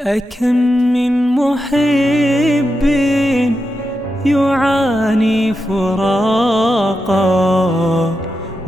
أكم من محب يعاني فراقا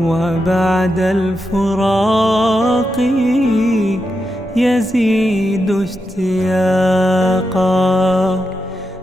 وبعد الفراق يزيد اشتياقا.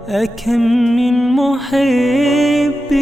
أكم من محب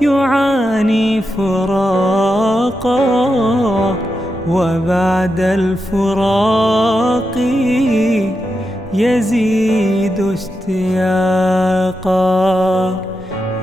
يعاني فراقا وبعد الفراق يزيد اشتياقا.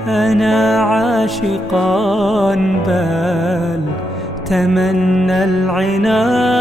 أنا عاشقا بل تمنى العناقا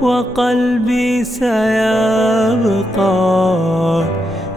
وقلبي سيبقى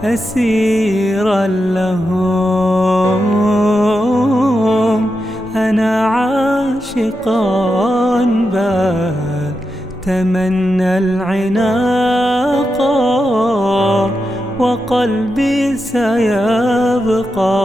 أسيرا لهم عاشقا بل تمنى العناقا وقلبي سيبقى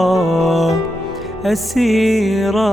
أسيرا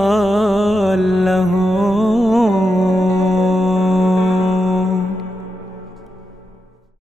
له.